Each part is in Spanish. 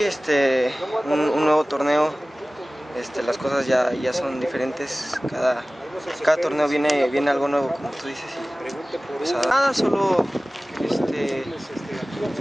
Este, un, nuevo torneo, este, las cosas ya, ya son diferentes, cada, cada torneo viene, viene algo nuevo, como tú dices. Y, pues, nada, solo este,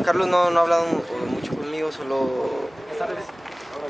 Carlos no, no ha hablado mucho conmigo, solo,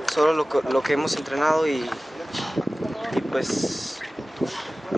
solo lo, que- lo que hemos entrenado y, y, pues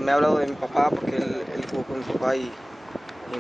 me ha hablado de mi papá porque él, él jugó con mi papá y,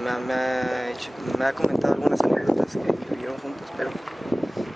me, ha, me ha comentado algunas anécdotas que vivieron juntos, pero,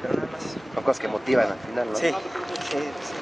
pero nada más. Son cosas que motivan al final, ¿no? Sí, sí, sí.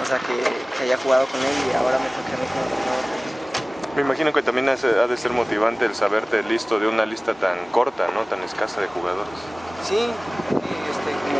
O sea, que, que haya jugado con él y ahora me toca a mí como. Me imagino que también ha de ser motivante el saberte listo de una lista tan corta, ¿no? Tan escasa de jugadores. Sí, sí, este, como,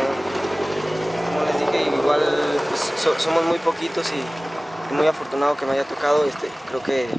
como les dije, igual pues, so- somos muy poquitos y, muy afortunado que me haya tocado. Este, creo que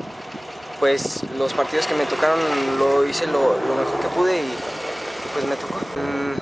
pues los partidos que me tocaron lo hice lo, lo mejor que pude y, y, pues me tocó. Mm,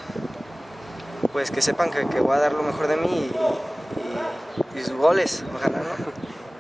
pues que sepan que, que voy a dar lo mejor de mí y, y- y sus goles, ojalá, ¿no?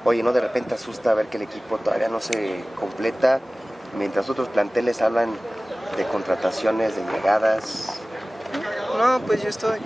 Oye, ¿no? De repente asusta ver que el equipo todavía no se completa, mientras otros planteles hablan de contrataciones, de llegadas. No, pues yo estoy.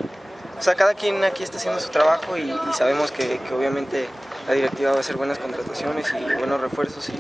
O sea, cada quien aquí está haciendo su trabajo y, y sabemos que, que obviamente la directiva va a hacer buenas contrataciones y buenos refuerzos y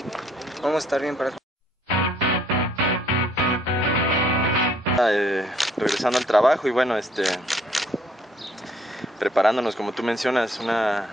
vamos a estar bien para Eh, regresando al trabajo y bueno, este, preparándonos, como tú mencionas, una,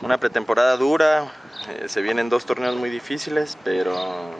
una pretemporada dura. eh, se vienen dos torneos muy difíciles, pero,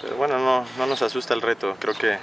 pero bueno, no, no nos asusta el reto. Creo que,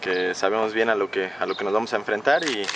que sabemos bien a lo que, a lo que nos vamos a enfrentar y,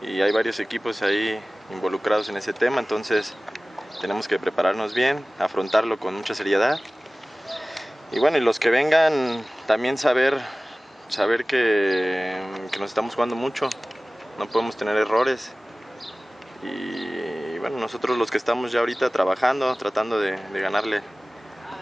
y hay varios equipos ahí involucrados en ese tema, entonces tenemos que prepararnos bien, afrontarlo con mucha seriedad. Y bueno, y los que vengan también saber, saber que, que nos estamos jugando mucho, no podemos tener errores. Y bueno, nosotros los que estamos ya ahorita trabajando, tratando de, ganarle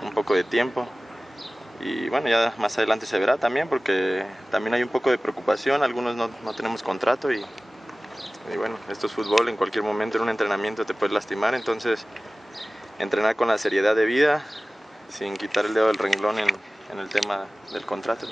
un poco de tiempo. Y bueno, ya más adelante se verá también porque también hay un poco de preocupación, algunos no, no tenemos contrato y, bueno, esto es fútbol, en cualquier momento en un entrenamiento te puedes lastimar, entonces entrenar con la seriedad de vida, sin quitar el dedo del renglón en, en el tema del contrato.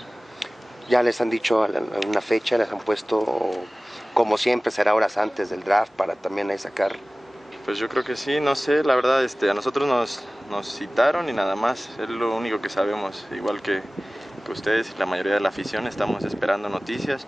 Ya les han dicho una fecha, les han puesto, como siempre, será horas antes del draft para también ahí sacar. Pues yo creo que sí, no sé, la verdad, este, a nosotros nos, nos citaron y nada más, es lo único que sabemos, igual que, que ustedes y la mayoría de la afición estamos esperando noticias.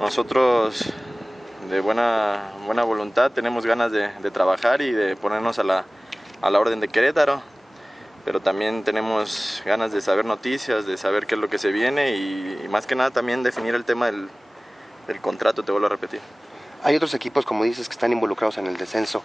Nosotros de buena, buena voluntad tenemos ganas de, de trabajar y de ponernos a la, a la orden de Querétaro, pero también tenemos ganas de saber noticias, de saber qué es lo que se viene y, y más que nada también definir el tema del, del contrato, te vuelvo a repetir. Hay otros equipos, como dices, que están involucrados en el descenso.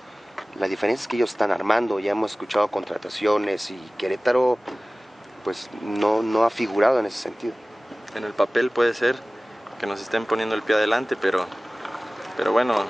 La diferencia es que ellos están armando, ya hemos escuchado contrataciones y Querétaro pues no, no ha figurado en ese sentido. en el papel puede ser que nos estén poniendo el pie adelante, pero, pero bueno,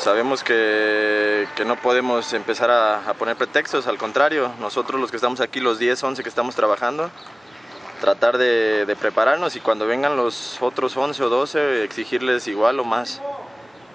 sabemos que, que no podemos empezar a, a poner pretextos, al contrario, nosotros los que estamos aquí, los 10, 11 que estamos trabajando, tratar de, de prepararnos y cuando vengan los otros 11 o 12, exigirles igual o más.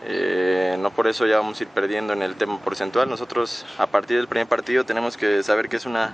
Eh, no por eso ya vamos a ir perdiendo en el tema porcentual. Nosotros a partir del primer partido tenemos que saber que es una,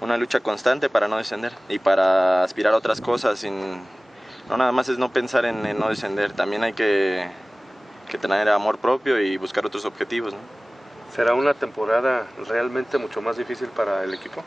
una lucha constante para no descender y para aspirar a otras cosas. No nada más es no pensar en, en no descender, también hay que, que tener amor propio y buscar otros objetivos. ¿no? ¿Será una temporada realmente mucho más difícil para el equipo?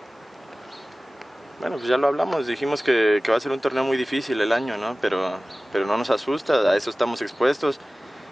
Bueno, pues ya lo hablamos, dijimos que, que va a ser un torneo muy difícil el año, ¿no? Pero, pero no nos asusta, a eso estamos expuestos.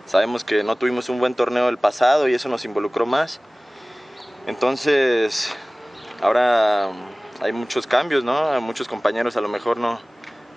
Sabemos que no tuvimos un buen torneo el pasado y eso nos involucró más. Entonces, ahora hay muchos cambios, ¿no? Muchos compañeros a lo mejor no,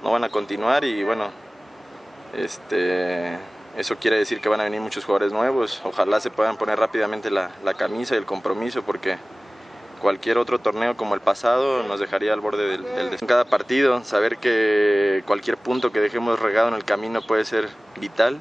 no van a continuar y bueno, este, eso quiere decir que van a venir muchos jugadores nuevos. Ojalá se puedan poner rápidamente la, la camisa y el compromiso porque cualquier otro torneo como el pasado nos dejaría al borde del, del des- Cada partido, saber que cualquier punto que dejemos regado en el camino puede ser vital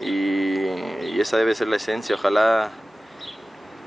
y, esa debe ser la esencia. Ojalá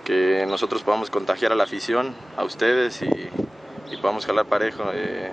que nosotros podamos contagiar a la afición, a ustedes y, podamos jalar parejo eh,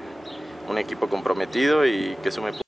un equipo comprometido y que sume.